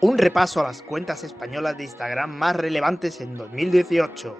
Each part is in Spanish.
Un repaso a las cuentas españolas de Instagram más relevantes en 2018.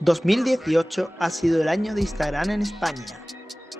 2018 ha sido el año de Instagram en España.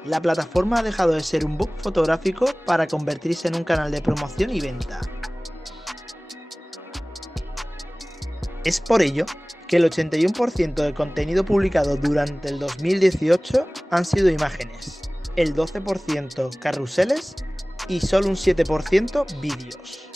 La plataforma ha dejado de ser un book fotográfico para convertirse en un canal de promoción y venta. Es por ello que el 81% del contenido publicado durante el 2018 han sido imágenes, el 12% carruseles y solo un 7% vídeos.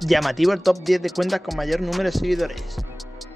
Llamativo el top 10 de cuentas con mayor número de seguidores,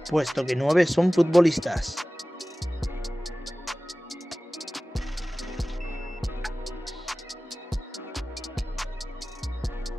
puesto que 9 son futbolistas.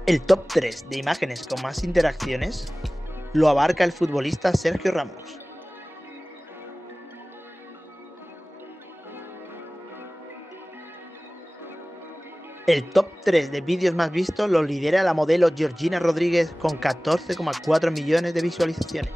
El top 3 de imágenes con más interacciones lo abarca el futbolista Sergio Ramos. El top 3 de vídeos más vistos lo lidera la modelo Georgina Rodríguez con 14,4 millones de visualizaciones.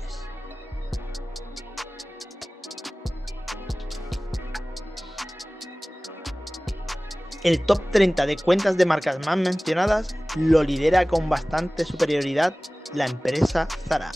El top 30 de cuentas de marcas más mencionadas lo lidera con bastante superioridad la empresa Zara.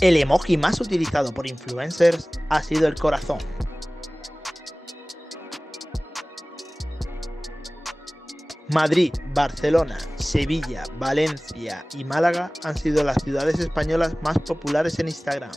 El emoji más utilizado por influencers ha sido el corazón. Madrid, Barcelona, Sevilla, Valencia y Málaga han sido las ciudades españolas más populares en Instagram.